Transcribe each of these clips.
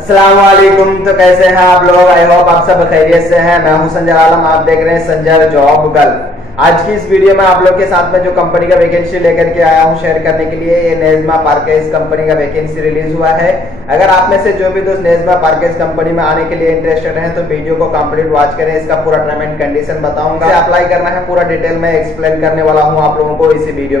असलाकुम तो कैसे हैं आप लोग? आई होप आप सब खैरियत से हैं। मैं हूँ संजय आलम। आप देख रहे हैं संजय जॉब गर्ल आज की इस वीडियो में आप लोग के साथ में जो कंपनी का वैकेंसी लेकर के आया हूँ शेयर करने के लिए, ये नेजमा पार्केस कंपनी का वैकेंसी रिलीज़ हुआ है। अगर आप में से जो भी दोस्त नेजमा पार्केस कंपनी में आने के लिए इंटरेस्टेड हैं तो वीडियो को कंप्लीट वॉच करें। इसका पूरा टर्म एंड कंडीशन बताऊँगा। अप्लाई करना है, पूरा डिटेल में एक्सप्लेन करने वाला हूँ आप लोगों को इसी वीडियो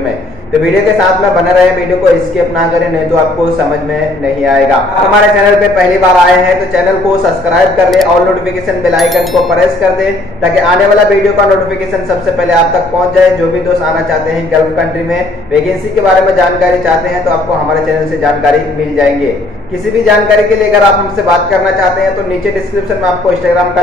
में। तो वीडियो के साथ में बने रहे वीडियो को स्किप ना करें, नहीं तो आपको समझ में नहीं आएगा। हमारे चैनल पे पहली बार आए हैं तो चैनल को सब्सक्राइब कर ले, और नोटिफिकेशन बेल आइकन को प्रेस कर दे, ताकि आने वाला वीडियो का नोटिफिकेशन सबसे पहले आप तक पहुँच जाए, जो भी दोस्त आना चाहते हैं गल्फ कंट्री में वैकेंसी के बारे में जानकारी चाहते हैं तो आपको हमारे चैनल से जानकारी मिल जाएँगे। किसी भी जानकारी के लिए अगर आप हमसे बात करना चाहते हैं तो नीचे डिस्क्रिप्शन में आपको इंस्टाग्राम का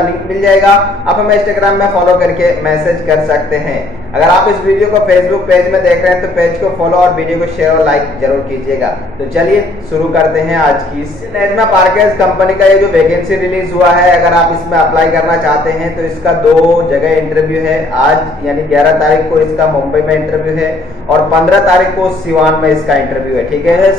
लिंक मिल जाएगा। आप हमें इंस्टाग्राम में फॉलो करके मैसेज कर सकते हैं। अगर आप इस वीडियो को फेसबुक पेज में देख रहे हैं तो पेज को फॉलो और वीडियो को शेयर और लाइक ज़रूर कीजिएगा। तो चलिए शुरू करते हैं आज की नेजमा पार्केज कंपनी का ये जो वैकेंसी रिलीज़ हुआ है, अगर आप इसमें अप्लाई करना चाहते हैं तो इसका दो जगह इंटरव्यू है। आज, यानी 11 तारीख को इसका मुंबई में इंटरव्यू है और 15 तारीख को सिवान में इसका इंटरव्यू है, ठीक है?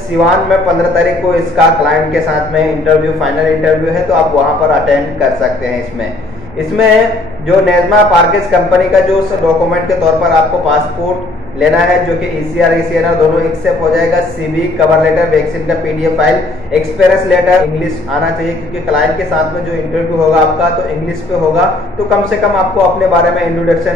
सिवान में 15 तारीख को इसका क्लाइंट के साथ में इंटरव्यू फाइनल इंटरव्यू है तो आप वहाँ पर अटेंड कर सकते हैं इसमें। इसमें जो नेजमा पार्किस कंपनी का जो डॉक्यूमेंट के तौर पर आपको पासपोर्ट लेना है, जो कि ईसीआर ईसीएनआर दोनों एक्सेप्ट हो जाएगा। सीबी कवर लेटर वैक्सीन का PDF file experience letter English आना चाहिए, क्योंकि क्लाइंट के साथ में जो इंटरव्यू होगा आपका तो इंग्लिश पे होगा। तो कम से कम आपको अपने बारे में इंट्रोडक्शन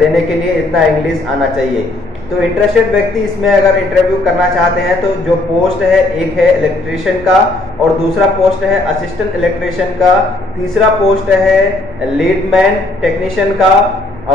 देने के लिए इतना इंग्लिश आना चाहिए। तो इंटरेस्टेड व्यक्ति इसमें अगर इंटरव्यू करना चाहते हैं तो जो पोस्ट है, एक है इलेक्ट्रिशियन का और दूसरा पोस्ट है असिस्टेंट इलेक्ट्रिशियन का, तीसरा पोस्ट है लीडमैन टेक्नीशियन का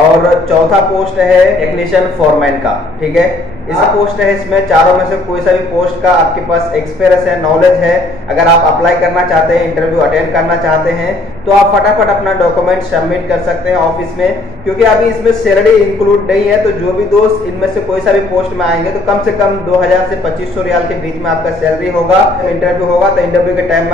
और चौथा पोस्ट है टेक्नीशियन फॉरमैन का, ठीक है? इस पोस्ट है, इसमें चारों में से कोई सा भी पोस्ट का आपके पास एक्सपीरियंस है नॉलेज है, अगर आप अप्लाई करना चाहते हैं इंटरव्यू अटेंड करना चाहते हैं तो आप फटाफट अपना डॉक्यूमेंट सबमिट कर सकते हैं ऑफ़िस में, क्योंकि अभी इसमें सैलरी इंक्लूड नहीं है तो जो भी दोस्त इनमें से कोई सा भी पोस्ट में आएँगे तो कम से कम 2000 से 2500 रियाल के बीच में आपका सैलरी होगा इंटरव्यू होगा तो इंटरव्यू के टाइम में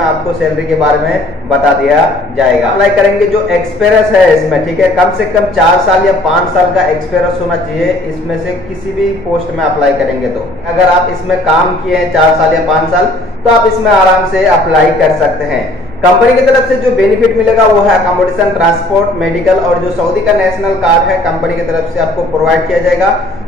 आपको सैलरी के बारे में बता दिया जाएगा। अप्लाई करेंगे जो एक्सपीरियंस है इसमें, ठीक है? कम से कम चार साल या पाँच साल का एक्सपीरियंस होना चाहिए, इसमें से किसी भी पोस्ट में अप्लाई करेंगे तो। अगर आप इसमें काम किए हैं चार साल या पाँच साल तो आप इसमें आराम से अप्लाई कर सकते हैं। कंपनी की तरफ़ से जो बेनिफिट मिलेगा वो है अकोमोडेशन ट्रांसपोर्ट मेडिकल और जो सऊदी का नेशनल कार्ड है कंपनी की तरफ़ से आपको प्रोवाइड किया जाएगा।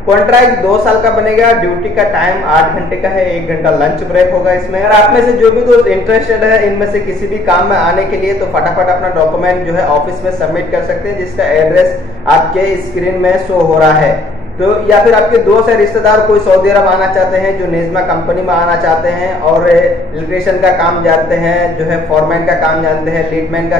कॉन्ट्रैक्ट दो साल का बनेगा ड्यूटी का टाइम आठ घंटे का है, एक घंटा लंच ब्रेक होगा इसमें। अगर आप में से जो भी दोस्त इंटरेस्टेड है, इनमें से किसी भी काम में आने के लिए तो फटाफट अपना डॉक्यूमेंट जो है ऑफ़िस में सबमिट कर सकते हैं, जिसका एड्रेस आपके स्क्रीन में शो हो रहा है। तो या फिर आपके दोस्त या रिश्तेदार कोई सऊदी अरब आना चाहते हैं, जो नेजमा कंपनी में आना चाहते हैं और इलेक्ट्रिशियन का काम जानते हैं, जो है फॉरमैन का काम जानते हैं, लीडमैन का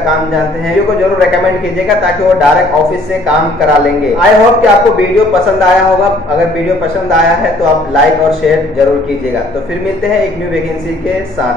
काम जानते हैं को ज़रूर रेकमेंड कीजिएगा ताकि वो डायरेक्ट ऑफ़िस से काम करा लेंगे। आई होप कि आपको वीडियो पसंद आया होगा। अगर वीडियो पसंद आया है तो आप लाइक और शेयर ज़रूर कीजिएगा। तो फिर मिलते हैं एक न्यू वैकेंसी के साथ।